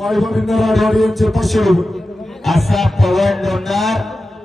वायुभिन्न यांचे पाचशे रुपये असा पवन लोणार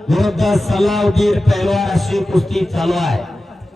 विरुद्ध सलावगीर पैलवान अशी कुस्ती चालू आहे.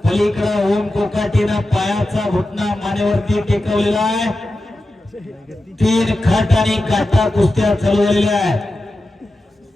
पलीकडे ओम कोकाटीनं पायाचा घुटना मानेवरती टेकवलेला आहे. तीन खाट आणि काटा कुस्त्या चालवलेल्या आहेत.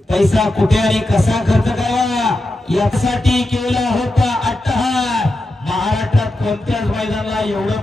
पैसा कुठे आणि कसा खर्च करावा? यासाठी केला होता अट्टहार. महाराष्ट्रात कोणत्याच मैदानाला एवढं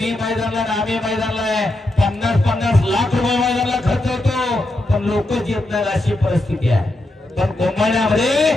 तुम्ही मैदानला आणि मैदानला आहे. पन्नास पन्नास लाख रुपये मैदानला खर्च होतो. पण लोक येत नाही अशी परिस्थिती आहे. पण कोंबड्यामध्ये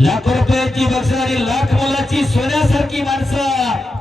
लाखो रुपयाची बक्षीस आणि लाख मोलाची सोन्यासारखी माणसं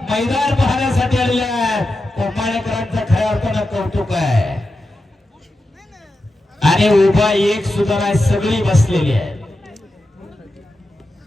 मैदान पाहण्यासाठी आलेली आहेत. कोंबाणेकरांचं खऱ्या अर्थानं कौतुक आहे. आणि उभा एक सुद्धा नाही सगळी बसलेली आहे.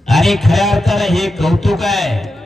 आणि खऱ्या अर्थानं हे कौतुक आहे.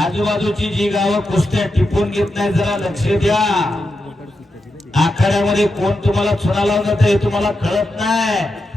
आजूबाजूची जी गावं कुस्त्या टिपून घेत नाही जरा लक्ष द्या. आखाड्यामध्ये कोण तुम्हाला चुना लावून जात हे तुम्हाला कळत नाही.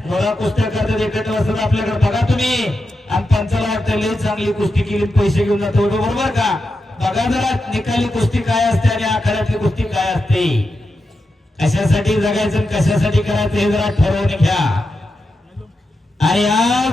थोडा कुस्त्या करतात एकत्र असतात आपल्याकडे. बघा तुम्ही. आणि पंचाला वाटतं लई चांगली कुस्ती केली पैसे घेऊन जातो. बरोबर का? बघा जरा निकाली कुस्ती काय असते आणि आखाड्यातली कुस्ती काय असते. कशासाठी जगायचं आणि कशासाठी करायचं हे जरा ठरवून घ्या. आणि आज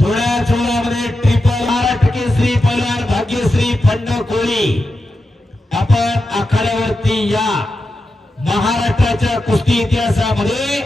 थोड्या चोळामध्ये ट्रिपल महाराष्ट्र केसरी पैलवान भाग्यश्री फंड कोळी आपण आखाड्यावरती या महाराष्ट्राच्या कुस्ती इतिहासामध्ये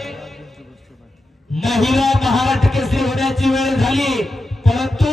महिला महाराष्ट्र केसरी होण्याची वेळ झाली. परंतु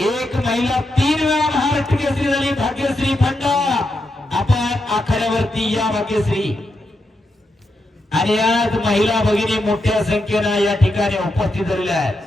एक महिला तीन वेळा महाराष्ट्र केसरी झाली भाग्यश्री फंड आपण आखाड्यावरती या भाग्यश्री. आणि आज महिला भगिनी मोठ्या संख्येनं या ठिकाणी उपस्थित झालेल्या आहेत.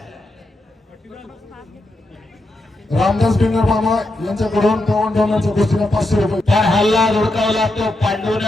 रामदास बिंगर मामा यांच्याकडून पवन ठेवण्याच्या कुस्तीला पाचशे रुपये. पण हल्ला धुडकावला तो पांडून.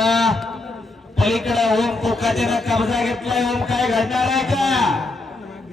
पलीकडे ओम कोकाच्या कब्जा घेतलाय. ओम काय घडणार आहे का?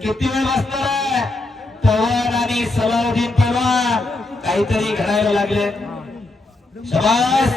किती वेळ बसणार आहे? पवन आणि सलाउद्दीन पहलवान काहीतरी घडायला लागले. शबास.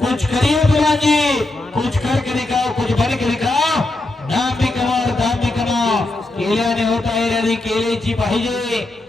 कुछ करिए हो बुलाजी कुछ कर के दिखाओ कुछ बन के दिखाओ नाम भी कमाओ दाम भी कमाओ केल्याने होता आहे यदि केलेची पाहिजे.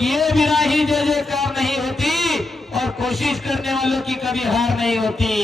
किए बिना ही जय जयकार नहीं होती और कोशिश करने वालों की कभी हार नहीं होती।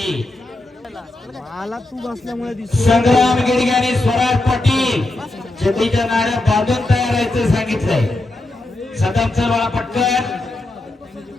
संग्राम गिडगे आणि स्वराज पाटील शेतीच्या नाड्या बांधून तयार राहायचं सांगितलंय. सदाम बाळा पटकन.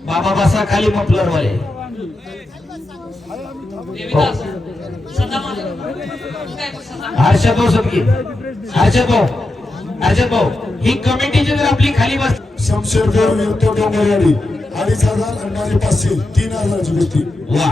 बाबा बसा खाली मफलर वाले हो. हर्षद भाऊ सदगी हर्षद हर्षद भाऊ ही कमिटीची जर आपली खाली बस शमशेर देव युद्ध डोंगरवाडी अडीच हजार आणि माझे पाचशे तीन हजाराची कुस्ती वा.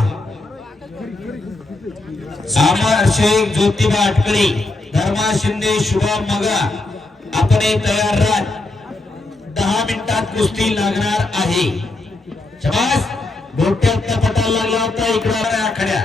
अमर शेख ज्योतिबा अटकळी धर्मा शिंदे शुभम मगा आपण तयार राहा दहा मिनिटात कुस्ती लागणार आहे. शबास. डोक्यात पटायला लागला होता इकडं आखड्या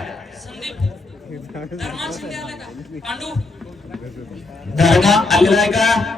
आलेला आहे का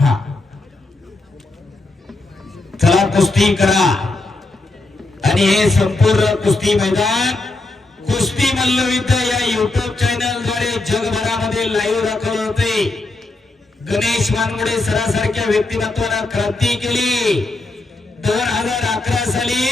हा. चला कुस्ती करा. आणि हे संपूर्ण कुस्ती मैदान कुस्ती मल्लयुद्ध या युट्यूब चॅनलद्वारे जगभरामध्ये लाईव्ह दाखवले होते. गणेश मानगुडे सरासारख्या व्यक्तिमत्वानं क्रांती केली. दोन हजार अकरा साली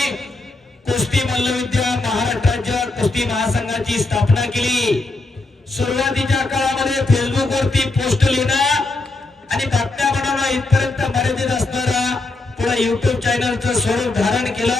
कुस्ती मल्लयुद्ध महाराष्ट्राच्या कुस्ती महासंघाची स्थापना केली. सुरुवातीच्या काळामध्ये फेसबुक वरती पोस्ट लिहिणं आणि बातम्या बनवणं इथपर्यंत मर्यादित असणारा पुढे युट्यूब चॅनलचं स्वरूप धारण केलं.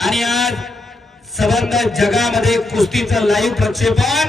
आणि आज संबंध जगामध्ये कुस्तीचं लाईव्ह प्रक्षेपण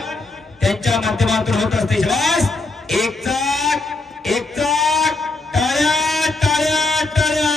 त्यांच्या माध्यमातून होत असते. श्वास एक चाक एक चाक टाळ्या टाळ्या टाळ्या.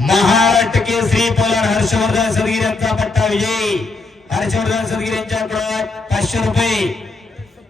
महाराष्ट्र केसरी पोलार हर्षवर्धन सदगीर यांचा पट्टा विजयी. हर्षवर्धन सदगीर यांच्याकडे पाचशे रुपये.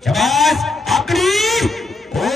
शबास! आकडी! हो!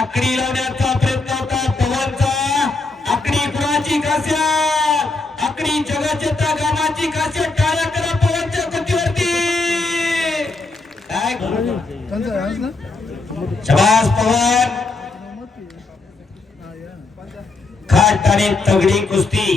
आकडी लावण्याचा प्रयत्न होता. पवनचा आकडी कुणाची खासियत? आकडी जगाच्या गावाची खासियत टाळ्या करा पवनच्या कृतीवरती काय शबास पवन! खाट आणि तगडी कुस्ती.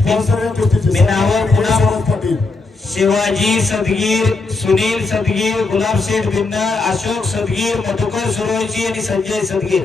मी नावं पुन्हा- शिवाजी सदगीर सुनील सदगीर गुलाब शेठ बिन्नर अशोक सदगीर मधुकर सुरवशी आणि संजय सदगीर.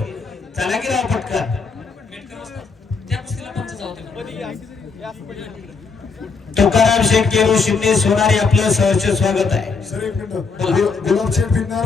चला की राव पटकन. तुकाराम शेठ केरू शिंदे सोनारी आपलं सहर्ष स्वागत आहे. गुलाब शेठ विन्नर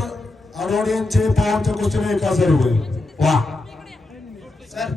आडवाडी यांचे पवनच्या कुस्तीने एक हजार रुपये वा. सर.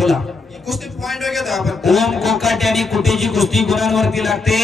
बोला. कुस्ती पॉइंट घेतो आपण. ओम कोकाटे आणि कुटेची कुस्ती गुणांवरती लागते?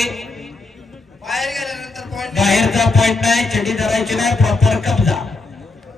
बाहेर गेल्यानंतर पॉइंट बाहेरचा पॉइंट नाही चडी धरायची नाही प्रॉपर कब्जा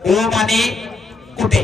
ओम आणि कुठे?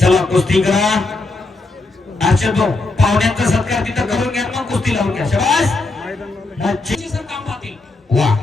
चला कुस्ती करा. अर्षद भाऊ पाहुण्यांचा सत्कार तिथं करून घ्या मग कुस्ती लावून घ्या. शबास! काम पाहतील. वा.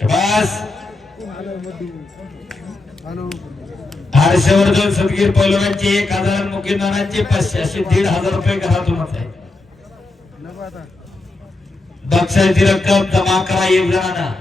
शबास! हर्षवर्धन सदगीर पैलवानांचे एक हजार मुकीदारांचे पाचशे असे दीड हजार रुपये घरातूनच आहे बक्षाची रक्कम जमा करा एक जणांना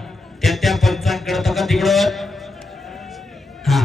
त्या त्या पंचांकडे का तिकडं. हा.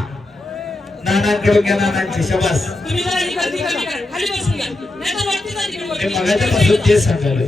नानांकडून घ्या नानांची शबास. तुम्ही जरा ही गर्दी कमी करा खाली बसून घ्या. नाही तर वरती जा तिकडे ते वरती. मगाच्या पासून तेच सांगायला.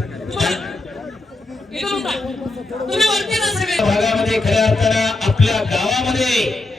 भागामध्ये खऱ्या अर्थानं आपल्या गावामध्ये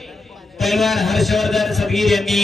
पैलवान हर्षवर्धन सबगीर यांनी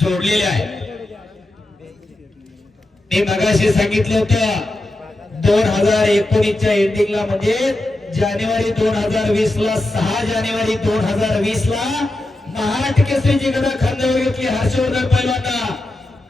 जोडलेले आहे मी मगाशी सांगितलं होतं दोन हजार एकोणीसच्या एंडिंगला म्हणजे जानेवारी दोन हजार वीस ला सहा जानेवारी दोन हजार वीस ला महाराष्ट्र केसरीची गदा खांद्यावर घेतली हर्षवर्धन पैलवांना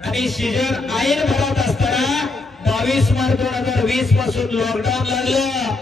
आणि सीजन ऐन भरात असताना बावीस मार्च दोन हजार वीसपासून लॉकडाऊन लागलं.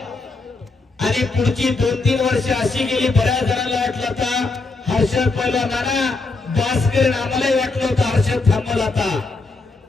आणि पुढची दोन तीन वर्ष अशी गेली बऱ्याच जणांना वाटलं आता हर्षद पहिला नाना बास करेन आम्हालाही वाटलं होतं हर्षद थांबल आता.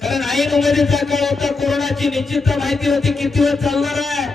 कारण ऐन उमेदीचा काळ होता कोरोनाची निश्चित माहिती होती किती वेळ चालणार आहे.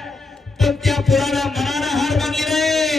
पण त्या पुराला मनानं हार मानली नाही.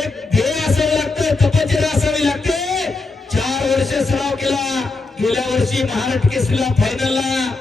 एक ध्येय असावं लागतं तपचिरा असावी लागते. चार वर्ष सराव केला. गेल्या वर्षी महाराष्ट्र केसरीला फायनलला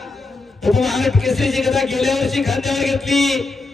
उपमहाराष्ट्र केसरीची गदा गेल्या वर्षी खांद्यावर घेतली.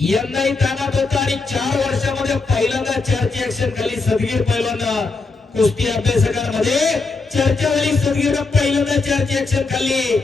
यंदाही तानात होता आणि चार वर्षामध्ये पहिल्यांदा चर्चा ऍक्शन खाली सदगीर पहिल्यांदा कुस्ती अभ्यासकांमध्ये चर्चा झाली. सदगीर पहिल्यांदा चर्चा ऍक्शन खाल्ली.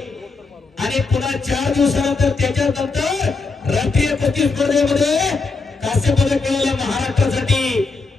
आणि पुन्हा चार दिवसानंतर त्याच्यानंतर राष्ट्रीय कुस्ती स्पर्धेमध्ये कांस्य पदक मिळालं महाराष्ट्रासाठी.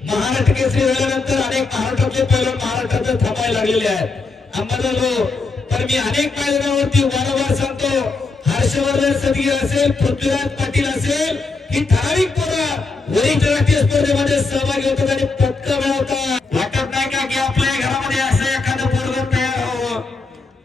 महाराष्ट्र केसरी झाल्यानंतर अनेक महाराष्ट्रातले पहिलं महाराष्ट्रात थांबायला लागलेले आहेत. अंबादालो तर मी अनेक मैदानावरती वारंवार सांगतो हर्षवर्धन सदगीर असेल पृथ्वीराज पाटील असेल ही ठराविक पोरं वरिष्ठ राष्ट्रीय स्पर्धेमध्ये सहभागी होतात आणि पदक मिळवतात. वाटत नाही का की आपल्या घरामध्ये असं एखादं पोरग तयार व्हावं?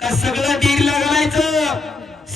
का सगळं डीलला घालायचं?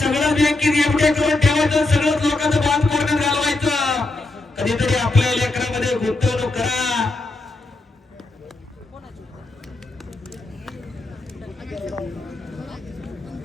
सगळं बँकेत एवढे करून ठेवायचं? सगळंच लोकांचं बांध कोरण्यात घालवायचं? कधीतरी आपल्या लेकरामध्ये गुंतवणूक करा.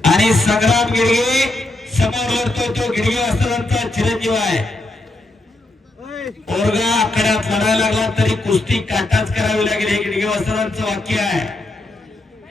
आणि संग्राम गिडगे समोर लढतो तो गिडगे असतानाचा चिरंजीव आहे. पोरगा आकड्यात लढायला लागला तरी कुस्ती काटाच करावी लागेल हे गिडगे वस्त्रांचं वाक्य आहे.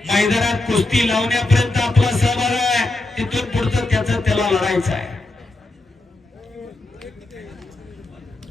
मैदानात कुस्ती लावण्यापर्यंत आपला सहभाग आहे. तिथून पुढचं त्याच त्याला लढायचं आहे.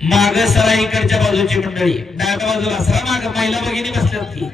माग सरा इकडच्या बाजूची मंडळी. डाव्या बाजूला सरा माग. महिला भगिनी बसल्यात की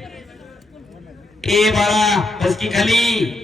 ए बाळा बसकी खाली.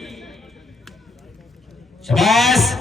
शबास.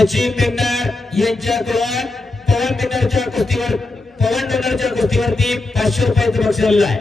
सचिन बिन्नर यांच्याकडून पवन बिन्नरच्या कुस्तीवर पवन बिन्नरच्या कुस्तीवरती पाचशे रुपयाचं बक्षीस आलेलं आहे.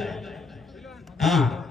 हा.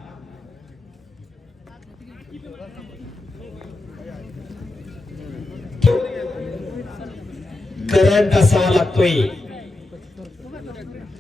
करंट असावा लागतोय.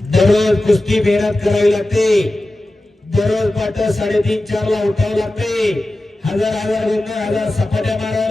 दररोज कुस्ती मेहनत करावी लागते. दररोज पाठ साडेतीन चार ला उठावं लागते. हजार हजार दोन हजार सपाट्या मारा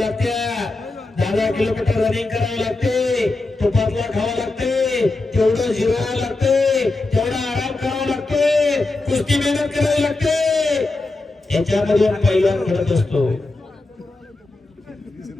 लागते याच्यामधून पैलवान घडत असतो.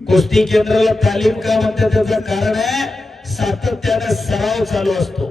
कुस्ती केंद्राला तालीम का म्हणतात त्याचं कारण आहे? सातत्याने सराव चालू असतो.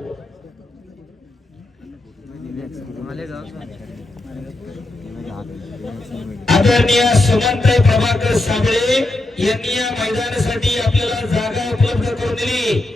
आदरणीय सुमंतराय प्रभाकर साबळे यांनी या मैदानासाठी आपल्याला जागा उपलब्ध करून दिली.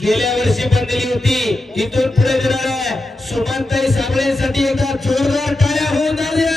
गेल्या वर्षी पण दिली होती. इथून पुढे देणार आहे सुमंताई साबळेसाठी एकदा जोरदार टाळ्या होऊन झाल्या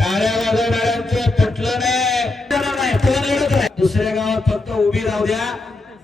टाळ्या वाजवणाऱ्यांचं पटलं नाही दुसऱ्या गावात फक्त उभी राहू द्या.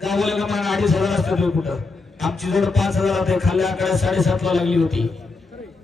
गावाला का अडीच हजार असतात कुठं. आमची जोड पाच हजार होते. खाल्ल्या आकडे साडेसात ला लागली होती.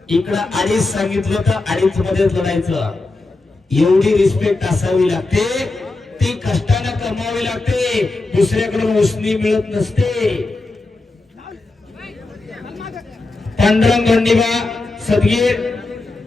इकडं अडीच सांगितलं तर अडीच मध्येच लढायचं. एवढी रिस्पेक्ट असावी लागते. ती कष्टानं कमावी लागते. दुसऱ्याकडून उसनी मिळत नसते. पांडुरंग गंडीबा सदगीर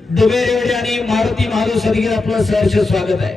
दुबे रेवडे आणि मारुती महालू सदगीर आपलं सहर्ष स्वागत आहे.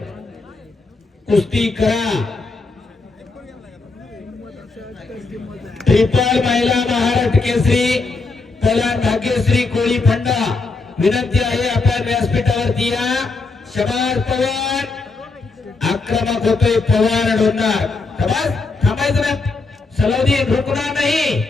कुस्ती करा. ट्रिपल महिला महाराष्ट्र केसरी कला भाग्यश्री कोळी फंडा. विनंती आहे आपल्या व्यासपीठावरती या शबार पवार. आक्रमक होतोय पवार डोंणार थांबायचं ना सलाउद्दीन रुकणार नाही.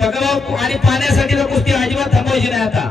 पगभाऊ आणि पाण्यासाठी तर कुस्ती अजिबात थांबवायची नाही आता.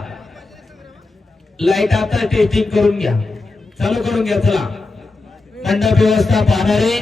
लाइट आता टेस्टिंग करून घ्या. चालू करून घ्या चला. मंडप व्यवस्था पाहणारे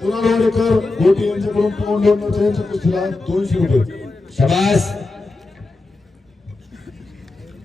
कुणाल वाडेकर गोटी यांच्याकडून पाऊंड लोडण्याच्या यांच्या कुस्तीला दोनशे रुपये. शबास.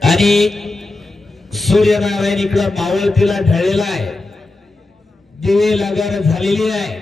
आणि सूर्यनारायण इकडं मावळतीला ढळलेला आहे. दिवे लागार झालेली आहे.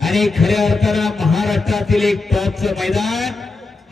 आणि खऱ्या अर्थानं महाराष्ट्रातील एक टॉपचं मैदान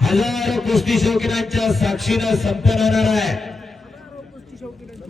हजारो कुस्ती शौकीनांच्या साक्षीनं संपन्न होणार आहे.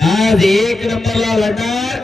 आज एक नंबरला लढणार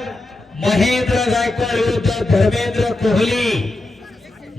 महेंद्र गायकवाड विरुद्ध धर्मेंद्र कोहली.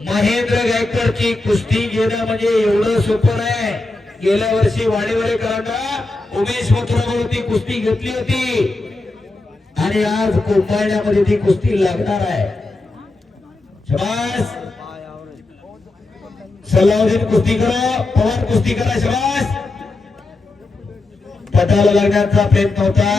महेंद्र गायकवाडची कुस्ती घेणं म्हणजे एवढं सोपं आहे गेल्या वर्षी वाडेवाडेकरांना उमेश मथुराबरोबर ती कुस्ती घेतली होती. आणि आज कोंबाळण्यामध्ये ती कुस्ती लागणार आहे. शबास. सल्लाउद्दीन कुस्ती करा पवार कुस्ती करा शबास. पटाला लागण्याचा प्रयत्न होता.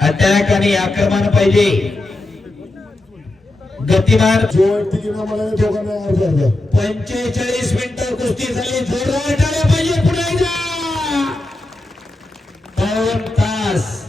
अटॅक आणि आक्रमण पाहिजे. गतिमान पंचेचाळीस मिनिट कुस्ती झाली. जोरदार टाळ्या पाहिजे पुन्हा एकदा. तास.